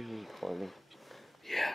You recording? Yeah.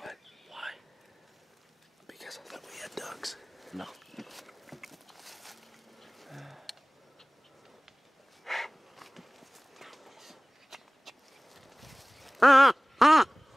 what? Why? Because I thought we had ducks. No.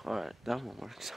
Alright, that one works.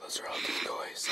Those are all decoys.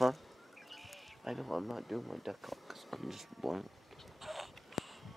I know I'm not doing my duck call because I'm just blind.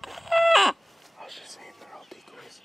I was just saying they're all decoys.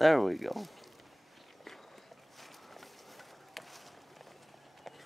There we go.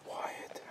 Wyatt.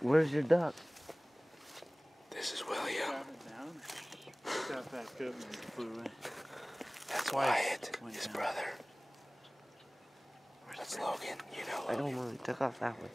Where's your duck? This is William. Shot it down. Got back up and flew away. That's Wyatt, his down. brother. That's Logan. You know I don't know. He took off that way.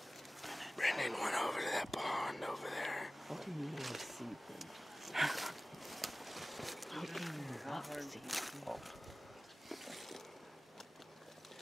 Brendan went over to that pond over there. How can you not see things? How can you not see things?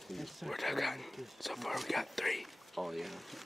We're dug hunting. So far we got three. Oh yeah.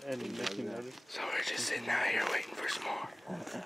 And Mickey So we're just sitting out here waiting for some more.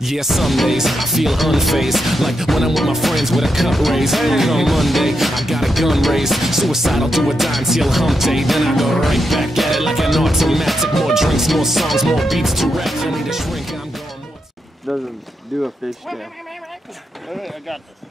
Yeah, some days I feel unfazed, like when I'm with my friends with a cup raised. On Monday, I got a gun raised, suicidal do a dime until hump day. Then I go right back at it like an automatic. More drinks, more songs, more beats to rap. I need a shrink, I'm going more. Doesn't do a fish tail. Alright, I got this.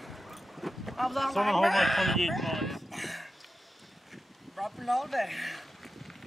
Someone hold my 20 gauge bullets. Dropping all day.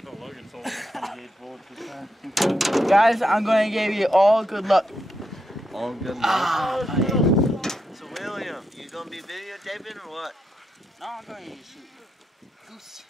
Oh, Logan's holding the 20 gauge bullets this time. Guys, I'm going to give you all good luck. All good luck. Ah, So William, you gonna be videotaping or what? No, I'm going to shoot. Goose.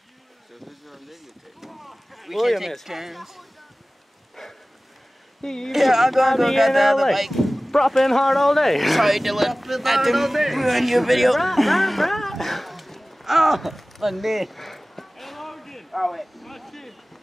So who's gonna videotape? We William can is. take turns. Yeah, I'm going to go get the other bike. Propping hard all day. Sorry, Dylan. I didn't ruin your video. oh, Monday. Oh, wait.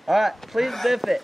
Alright, please biff it.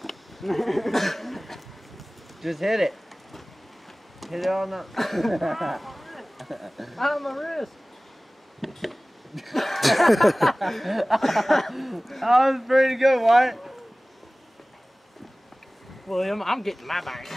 Just hit it. Hit it on the. On my wrist. That was pretty good, Wyatt. William, I'm getting my bike.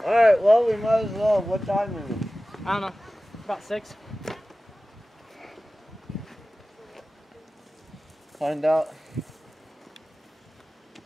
Alright, well, we might as well. What time is it? I don't know. About six. Find out.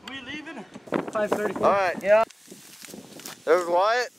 We leaving? 5.30. Alright. Yeah. There's Wyatt.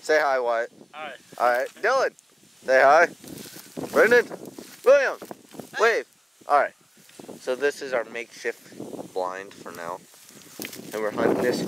Say hi, Wyatt. Alright. Alright. Dylan. Say hi. Brendan. William. Wave. Alright. So this is our makeshift blind for now. And we're hunting this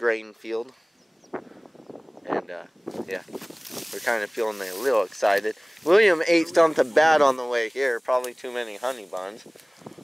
grain field. And uh yeah. We're kind of feeling a little excited. William ate something bad on the way here, probably too many honey buns.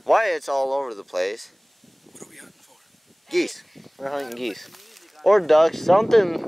Wyatt's all over the place. What are we hunting for? Geese. We're hunting geese. Or ducks, something.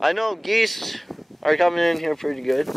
I know geese are coming in here pretty good.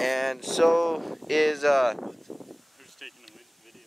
And so is uh Who's taking the video?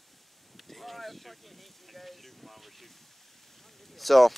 So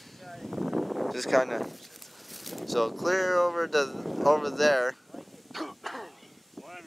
just kind of so clear over to over there.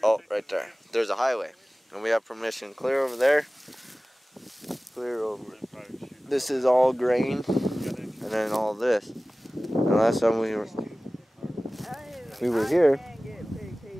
Oh, right there. There's a highway. And we have permission clear over there. Clear over. This is all grain and then all this. And last time we were we were here,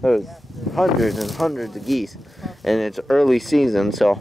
there was hundreds and hundreds of geese. And it's early season, so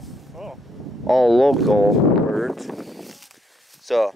all local birds. So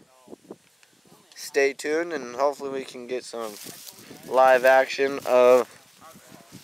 stay tuned and hopefully we can get some live action of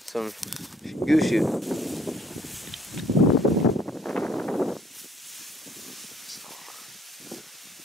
some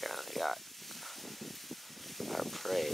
I got our prey.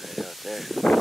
Right out there.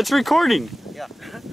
It's recording. Yeah.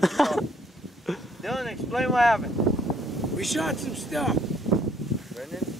Dylan, explain what happened. We shot some stuff. Brendan?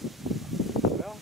Well,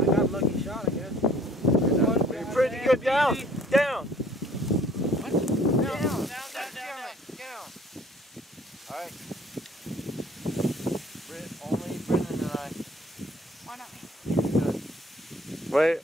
I got a lucky shot, I guess. Pretty go down. Down. Down, down, down, down, down. down. down. Alright. Only Brendan and I. Why not me? Wait.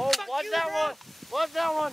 Oh, watch that bro. one. Watch that one.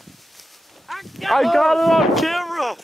I got, I got it on camera.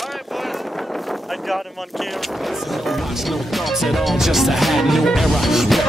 All right, boys. I got him on camera. No thoughts at all, just a hat, new era.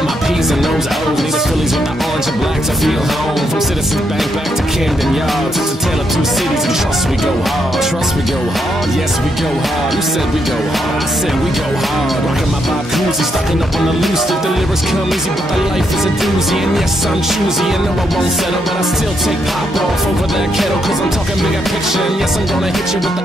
P's and those O's. Need the Phillies with the orange and black to feel home. From Citizens Bank back to Camden Yards. It's a tale of two cities, and trust we go hard. Trust we go hard, yes we go hard. You said we go hard, I said we go hard. Rocking my Bob Cousy, stocking up on the loose. If the lyrics come easy, but the life is a doozy. And yes, I'm choosy, and no, I won't settle, but I still take pop off over that kettle. Cause I'm talking bigger picture, and yes, I'm gonna hit you with the.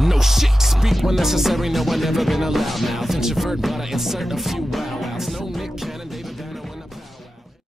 No shit. Speak when necessary. No, I've never been a loudmouth introvert, but I insert a few wow outs. No.